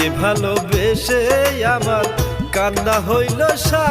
যাকে ভালোবেসে আমার কান্না হইল সা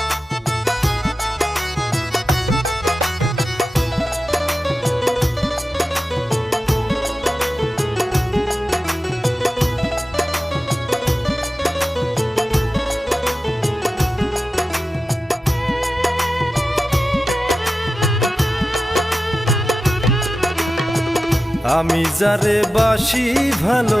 আমি যারে বাসি ভালো,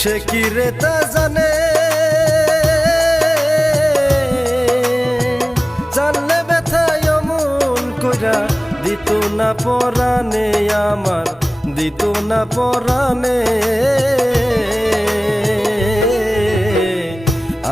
সে কি রে তা জানে? জানলে ব্যথায় অমন কইরা দিত না পরাণে আমার, দিত না পরাণে।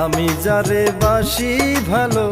আমি যারে বাসি ভালো,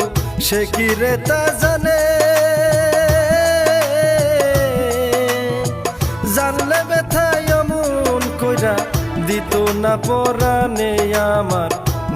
সে কি রে তা জানে? না পরাণে আমার,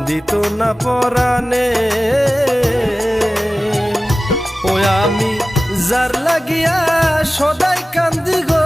দিত না পরাণে। ও আমি যার লাগিয়া সদাই কান্দি গো।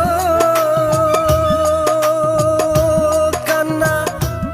কান্না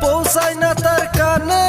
পৌঁছায় না তার কানে।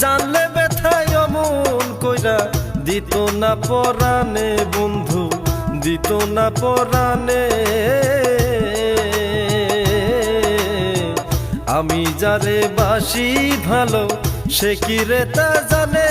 জানলে ব্যথায় অমন কইরা দিত না পরাণে বন্ধু, দিত না পরাণে। আমি যারে বাসি ভালো, সে কি রে তা জানে?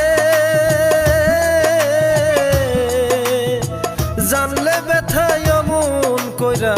জানলে ব্যথায় অমন কইরা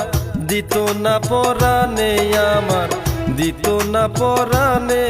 দিত না পরানে আমার, দিত না পরাণে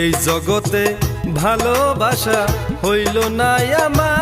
এই জগতে ভালোবাসা হইল না আমার।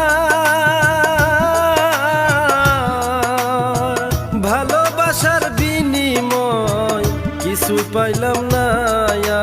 ভালোবাসার বিনিময় কিছু পাইলাম না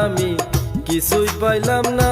আমি, কিছুই পাইলাম না।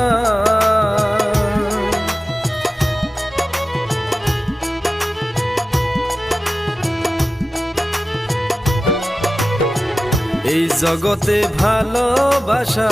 এই জগতে ভালোবাসা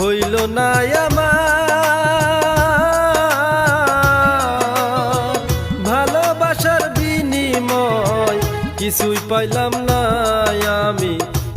হইল না আমার। ভালোবাসার বিনিময় কিছুই পাইলাম না আমি,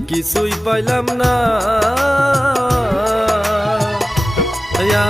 কিছুই পাইলাম না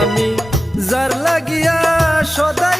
আমি যার লাগিয়া সদাই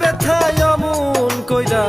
ব্যথায় অমন কইরা,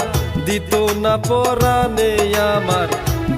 দিত না পরাণে আমার,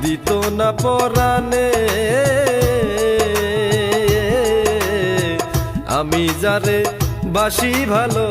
দিত না পরাণে। আমি যারে বাসি ভালো,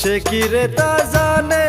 সে কি রে তা জানে।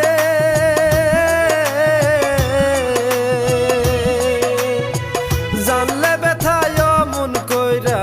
জানলে ব্যথায় মন কইরা,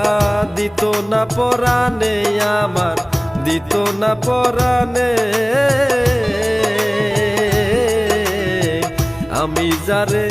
দিত না পরাণে আমার, দিত না পরাণে। যারে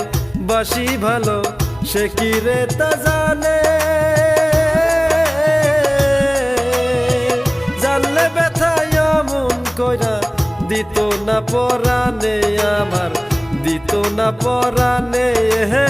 বাসি ভালো, সে কি রে তা জানে? জানলে ব্যথায় অমন কইরা দিত না পরাণে আমার, দিত না পরাণে হে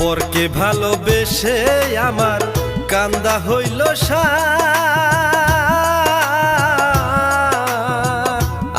পরকে ভালোবেসে আমার কান্দা হইল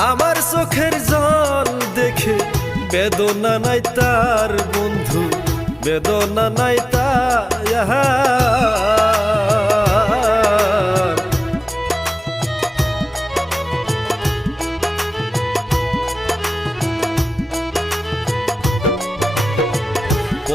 আমার চোখের জল দেখে বেদনা নাই তার বন্ধু, বেদনা নাই তার।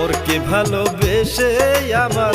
পরকে ভালোবেসে আমার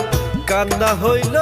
কান্না হইল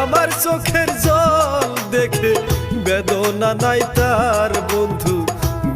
আমার চোখের জল দেখে বেদনা নাই তার বন্ধু,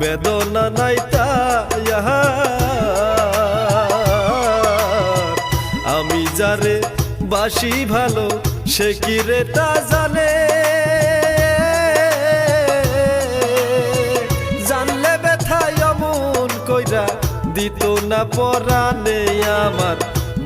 বেদনা নাই আমি যারে বাসি ভালো, সে কি রে তা জানে? দিত না পরানে আমার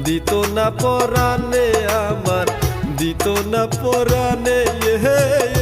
দিত না পরানে আমার দিত না পরানে হে